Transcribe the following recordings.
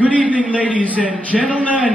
Good evening, ladies and gentlemen.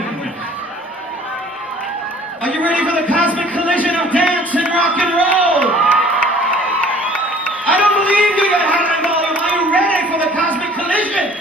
Are you ready for the cosmic collision of dance and rock and roll? I don't believe you yet, Highline Ballroom. Are you ready for the cosmic collision?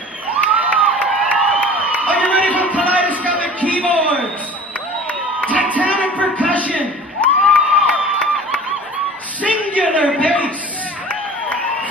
Are you ready for kaleidoscopic keyboards? Titanic percussion? Singular bass?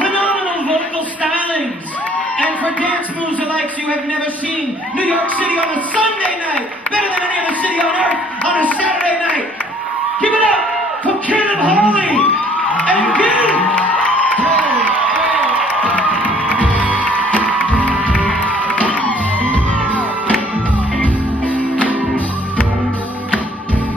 Phenomenal vocal stylings? And for dance moves alike you have never seen, New York City on a Sunday night,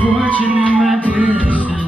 fortune in my destiny.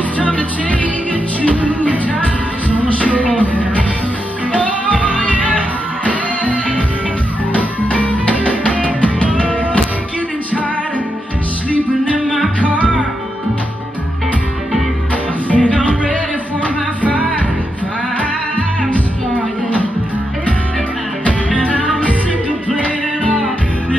It's time to take it on the shore.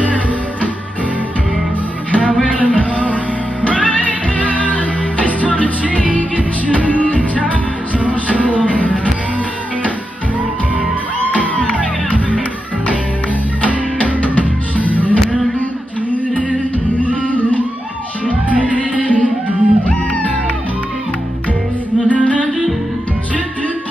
Música